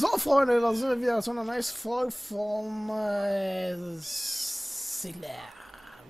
So, Freunde, da sind wir wieder zu einer nächsten Folge vom äh, Silla.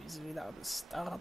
Wir sind wieder am Start.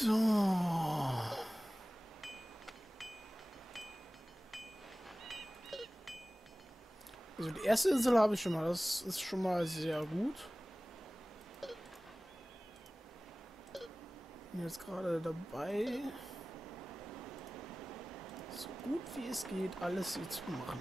So. Also die erste Insel habe ich schon mal. Das ist schon mal sehr gut. Bin jetzt gerade dabei, so gut wie es geht, alles hier zu machen.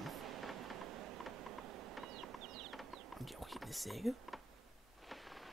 Haben die auch hier eine Säge?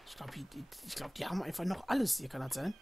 Ich glaube, die, ich glaub, die haben einfach noch alles hier, kann das sein?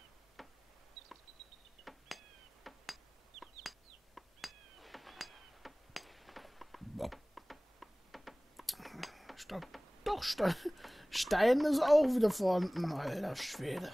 Doch, Stein, Stein ist auch wieder vorhanden. Alter Schwede.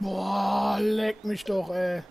Boah, leck mich doch, ey.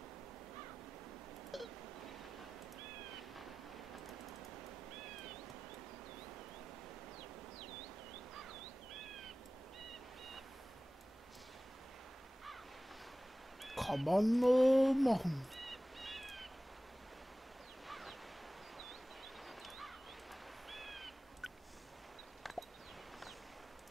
Kann man äh, machen.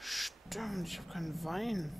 Stimmt, ich habe keinen Wein.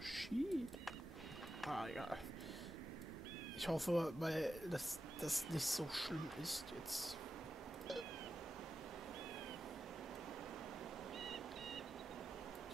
Shit. Ah, egal. Ich hoffe, weil das, das nicht so schlimm ist jetzt.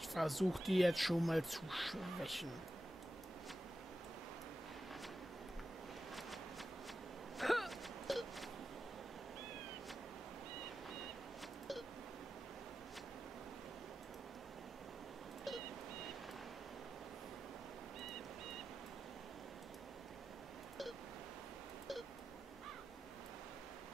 Ich versuche die jetzt schon mal zu schwächen.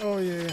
Oh je.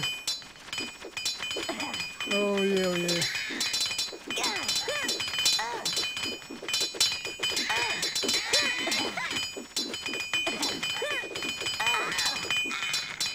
Oh je, oh je.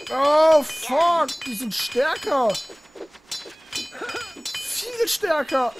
Oh, fuck. Die sind stärker. Viel stärker.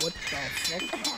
What the fuck?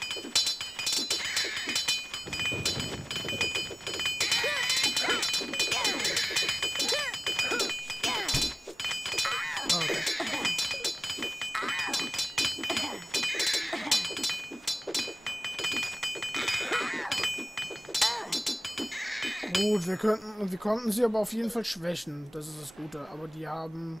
Gut, wir könnten, wir konnten sie aber auf jeden Fall schwächen. Das ist das Gute. Aber die haben...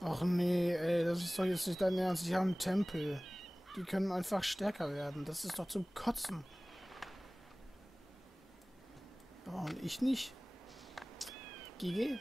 Ach nee, ey, das ist doch jetzt nicht dein Ernst. Die haben Tempel. Die können einfach stärker werden. Das ist doch zum Kotzen. Oh, und ich nicht. GG.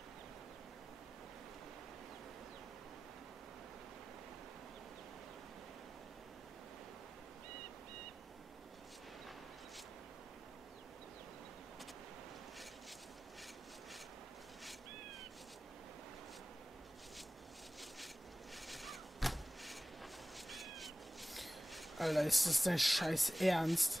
Alter, ist das dein Scheiß Ernst?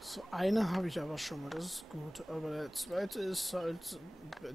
So, eine habe ich aber schon mal, das ist gut. Aber der zweite ist halt... Äh,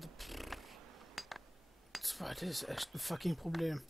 der zweite ist echt ein fucking Problem.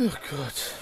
Oh Gott.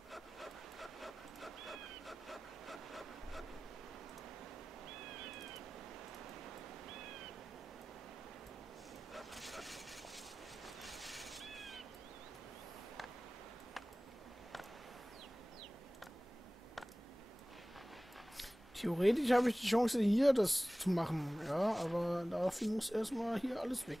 Theoretisch habe ich die Chance hier das zu machen, ja, aber dafür muss erstmal hier alles weg.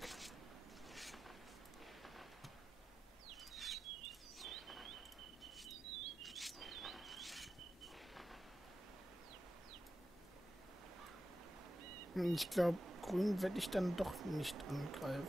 Ich glaube, grün werde ich dann doch nicht angreifen.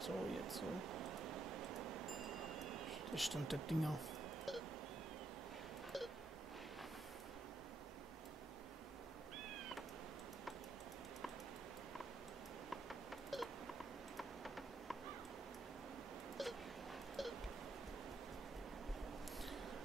So, jetzt so. Der Stand der Dinger.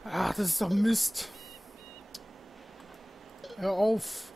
Ach, das ist doch Mist. Hör auf.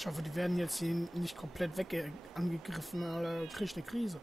Ich hoffe, die werden jetzt hier nicht komplett weg angegriffen oder kriege ich eine Krise.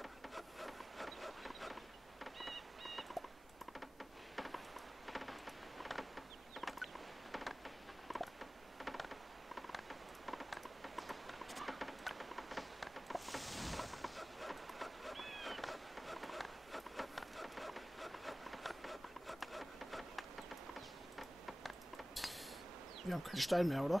Keinen Stein mehr, oder?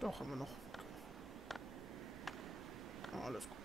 Doch, wir noch. Oh, alles gut.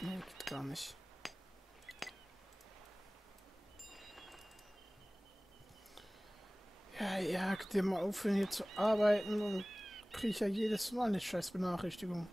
Nee, geht gar nicht. Ja, ihr mal aufhören hier zu arbeiten und kriege ja jedes Mal eine scheiß Benachrichtigung.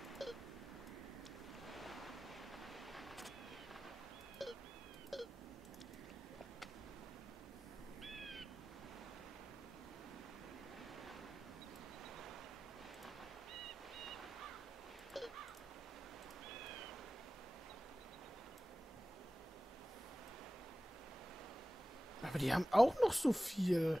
Haben auch noch so viel.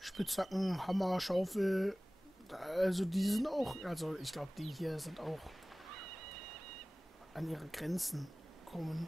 Spitzhacken, Hammer, Schaufel. Also die sind auch, also ich glaube, die hier sind auch an ihre Grenzen kommen.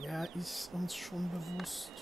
Ja, ist uns schon bewusst.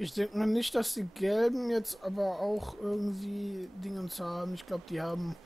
Ich denke mal nicht, dass die Gelben jetzt aber auch irgendwie Dingens haben. Ich glaube, die haben...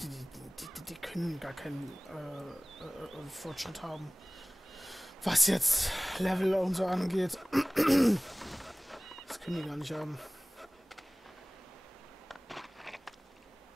Die, die, die, die, können gar keinen äh, äh, Fortschritt haben. Was jetzt Level und so angeht. Das können die gar nicht haben.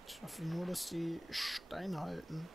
Ich hoffe nur, dass die Steine halten.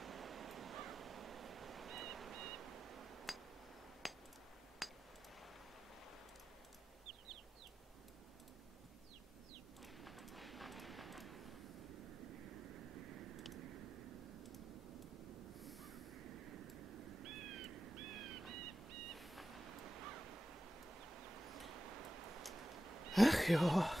Ach ja.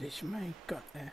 Endlich, mein Gott, ey.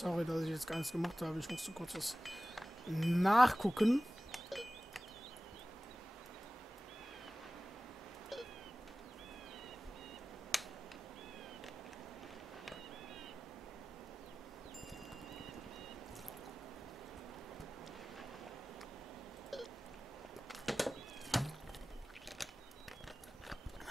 Sorry, dass ich jetzt gar nichts gemacht habe. Ich musste kurz was nachgucken.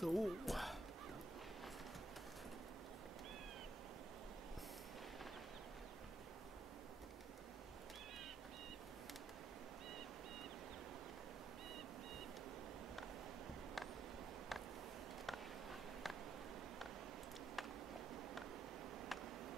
So.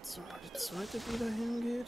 So, die da hingeht.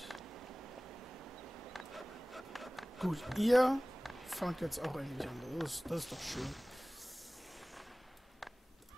Gut, ihr fangt jetzt auch endlich an. Das ist, das ist doch schön.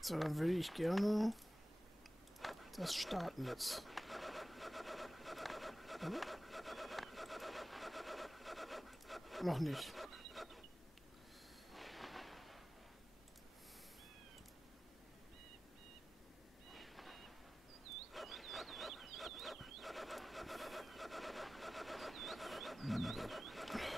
So, dann würde ich gerne das starten jetzt. Oder? Noch nicht.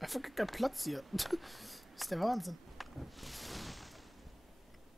Einfach gar kein Platz hier. ist der Wahnsinn.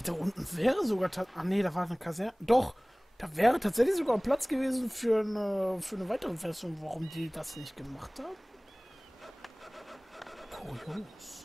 Hey, da unten wäre sogar... Ah, nee, da war eine Kaserne. Doch, da wäre tatsächlich sogar Platz gewesen für eine, für eine weitere Festung. Warum die das nicht gemacht haben? Kurios.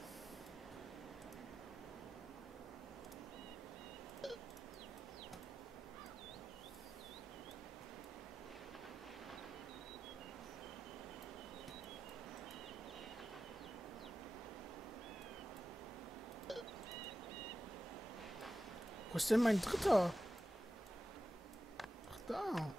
Ist denn mein dritter? Ach, da.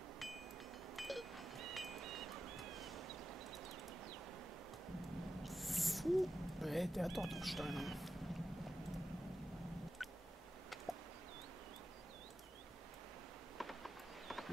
Puh. Ey, der hat doch noch Steine.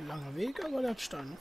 Langer Weg, aber der hat Steine.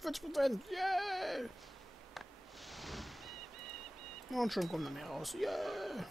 40 Prozent! Yay! Und schon kommt er mehr raus. Yay!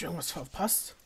Ich irgendwas verpasst?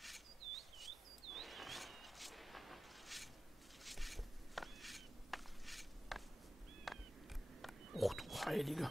Och du Heilige.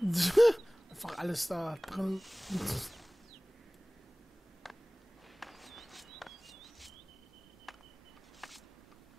Einfach alles da drin.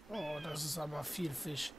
Oh, das ist aber viel Fisch,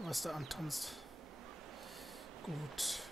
was da antanzt. Gut.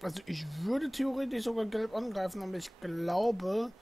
Also ich würde theoretisch sogar gelb angreifen, aber ich glaube,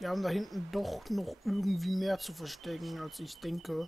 die haben da hinten doch noch irgendwie mehr zu verstecken, als ich denke.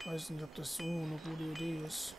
Ich weiß nicht, ob das so eine gute Idee ist.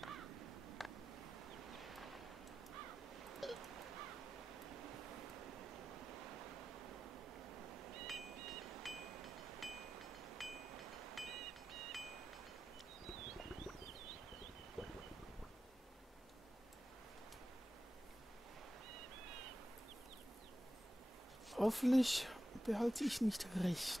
Hoffentlich behalte ich nicht recht.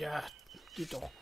Ja, geht doch. Ding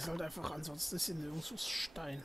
ist halt einfach, ansonsten ist hier nirgendwo Stein.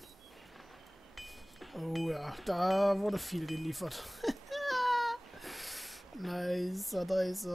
Oh ja, da wurde viel geliefert. nice, nice.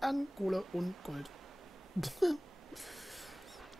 An Kohle und Gold.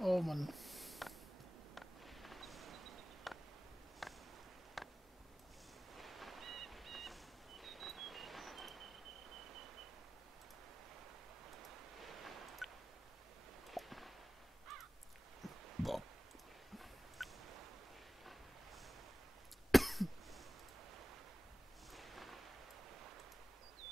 oh Mann.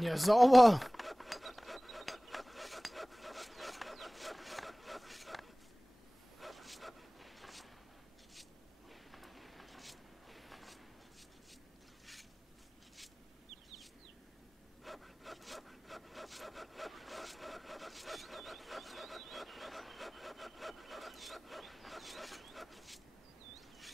Ja, sauber.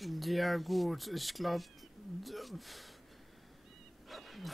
Ja gut, ich glaube,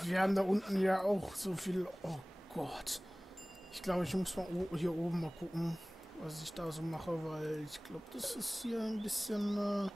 wir haben da unten ja auch so viel... Oh Gott. Ich glaube, ich muss mal hier oben mal gucken, was ich da so mache, weil ich glaube, das ist hier ein bisschen... Äh,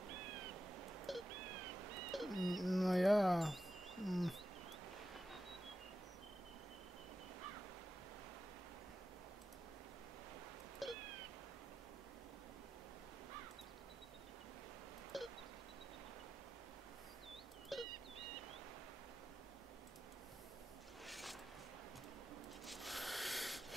naja... Hm.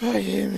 Oh je,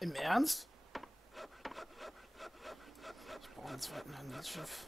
Im Ernst? Ich brauche einen zweiten Handelsschiff.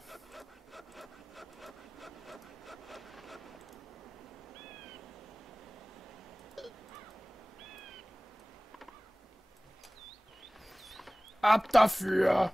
Ab dafür!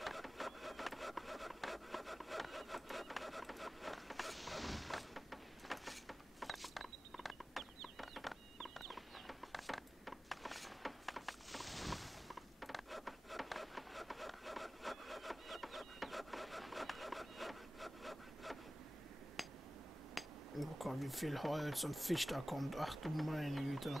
Guck mal, wie viel Holz und Fisch da kommt. Ach du meine Güte.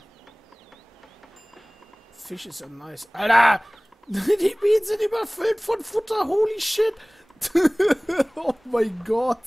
Fisch ist ja nice. Alter! Die Bienen sind überfüllt von Futter. Holy shit. oh mein Gott.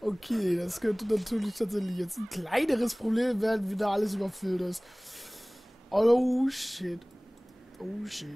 Okay, das könnte natürlich tatsächlich jetzt ein kleineres Problem werden, wie da alles überfüllt ist. Oh shit. Oh shit.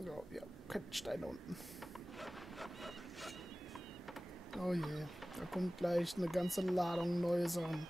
Oh, ja, kein Stein da unten. Oh je, da kommt gleich eine ganze Ladung neue Sachen.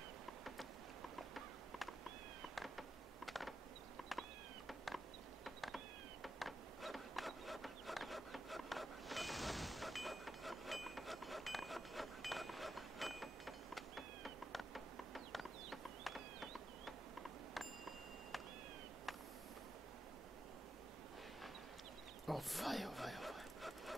Oh wei, oh wei, oh wei.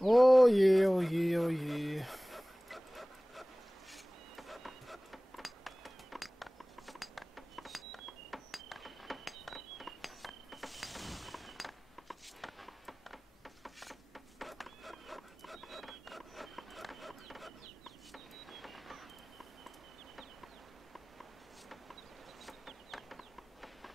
Oh je, oh je, oh je.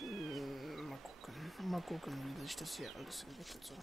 Hm, Mal gucken. Mal sich das hier alles entwickelt. So.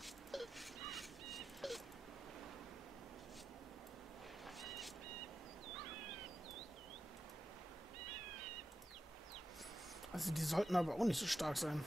Also die sollten aber auch nicht so stark sein.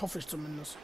Hoffe ich zumindest.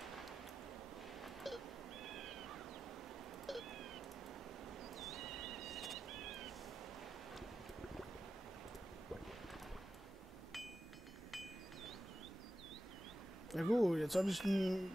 Ja gut, jetzt habe ich ein,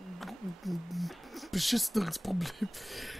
ein beschisseneres Problem.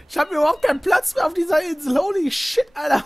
Ich habe überhaupt keinen Platz mehr auf dieser Insel. Holy shit, Alter.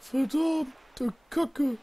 Verdammte Kacke.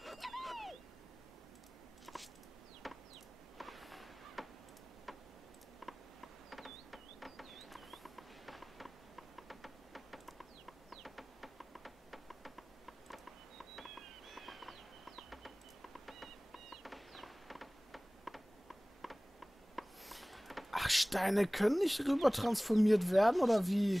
Ach, Steine können nicht rüber transformiert werden, oder wie?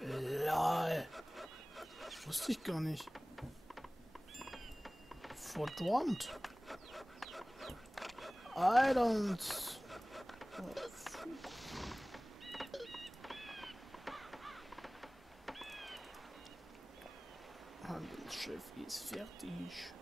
Lol. Wusste ich gar nicht. Verdammt. I don't... Handelsschiff ist fertig.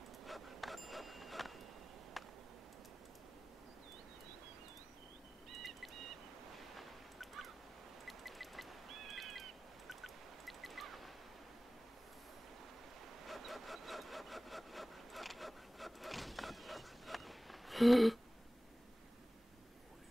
Holy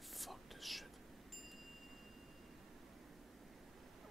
fuck this shit.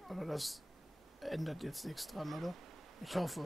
Aber das ändert jetzt nichts dran, oder? Ich hoffe.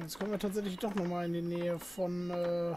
Jetzt kommen wir tatsächlich doch nochmal in die Nähe von, äh,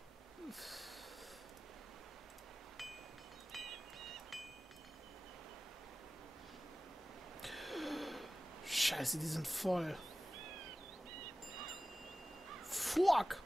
Scheiße, die sind voll. Fuck!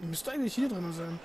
Müsste eigentlich hier drin sein.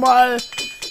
Mal.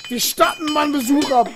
Wir statten mal einen Besuch ab.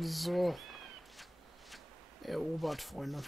So. Erobert, Freunde.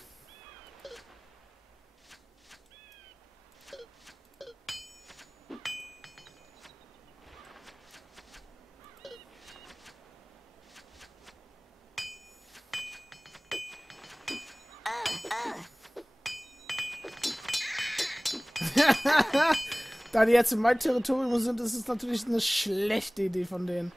Die jetzt in meinem Territorium sind, ist es natürlich eine schlechte Idee von denen.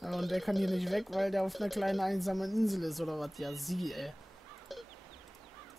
Und der kann hier nicht weg, weil der auf einer kleinen einsamen Insel ist, oder was? Ja, sie, ey.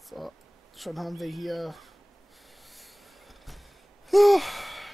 So, schon haben wir hier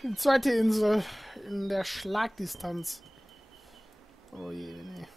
die zweite Insel in der Schlagdistanz. Oh je, nee.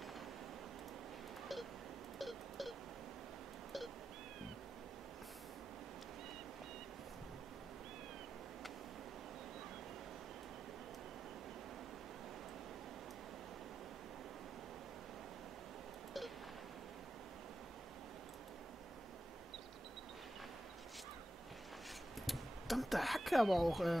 Verdammte Hacke aber auch, äh.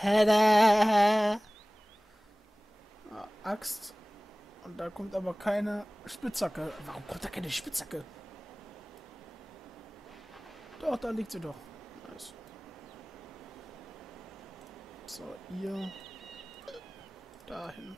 Tada! Ah, Axt. Und da kommt aber keine Spitzhacke. Warum kommt da keine Spitzhacke? Doch, da liegt sie doch. Nice. So, ihr dahin.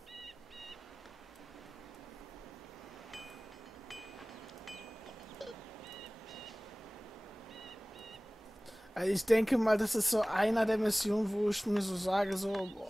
Also ich denke mal, das ist so einer der Missionen, wo ich mir so sage, so, boah,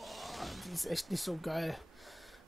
die ist echt nicht so geil.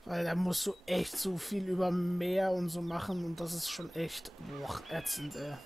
Weil da musst du echt so viel über Meer und so machen und das ist schon echt, boah, ätzend, ey.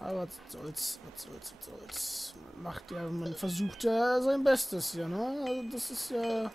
Aber was soll's, was soll's, was soll's. Man macht ja, man versucht ja sein Bestes hier, ne? Also das ist ja...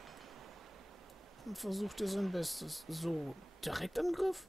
Man versucht ja sein Bestes. So, Direktangriff?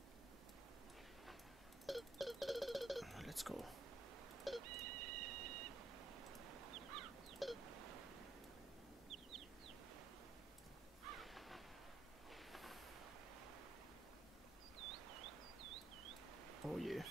Let's go. Oh je.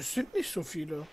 Das sind nicht so viele.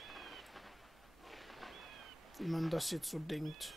Wie man das jetzt so denkt.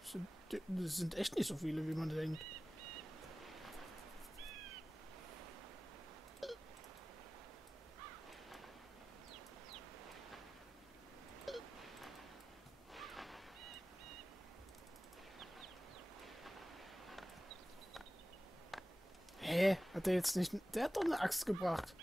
Das sind, das sind echt nicht so viele, wie man denkt. Hat der jetzt nicht... Der hat doch eine Axt gebracht.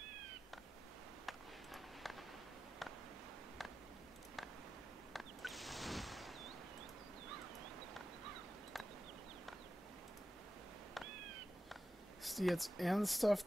Die jetzt ernsthaft...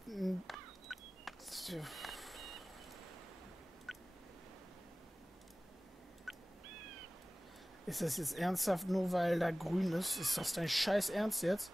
Ist das jetzt ernsthaft nur, weil da grün ist? Ist das dein Scheiß Ernst jetzt?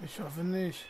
Ich hoffe nicht.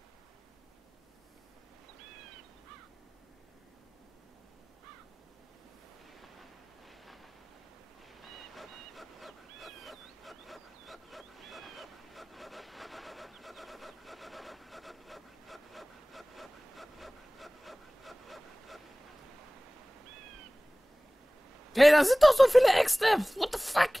Hey, da sind doch so viele Ex-Devs. What the fuck?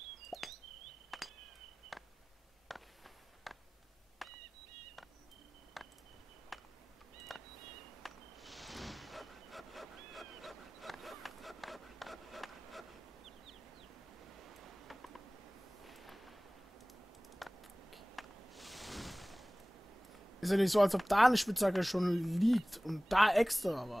Ist ja nicht so, als ob da eine Spitzhacke schon liegt und da extra, aber...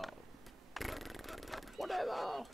Whatever.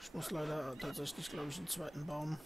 Ich muss leider tatsächlich, glaube ich, einen zweiten bauen.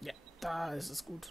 Ja, da ist es gut.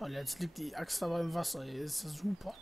Toll, jetzt liegt die Axt aber im Wasser. Hier ist super.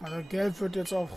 Also Gelb wird jetzt auch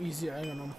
easy eingenommen.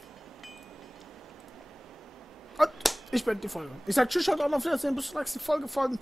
Und ich bin die Folge. Ich sag Tschüss, schaut auch noch Wiedersehen. Bis zur nächsten Folge von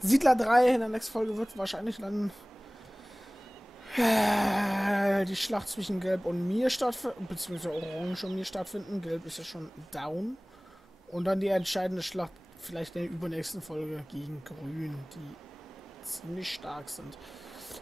Siedler 3. In der nächsten Folge wird wahrscheinlich dann äh, die Schlacht zwischen Gelb und mir stattfinden, beziehungsweise Orange und mir stattfinden. Gelb ist ja schon down. Und dann die entscheidende Schlacht vielleicht in der übernächsten Folge gegen Grün, die ziemlich stark sind.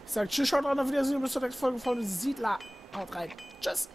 Ich sage Tschüss, schaut auch noch Wiedersehen. Bis zur nächsten Folge von Siedler. Haut rein. Tschüss.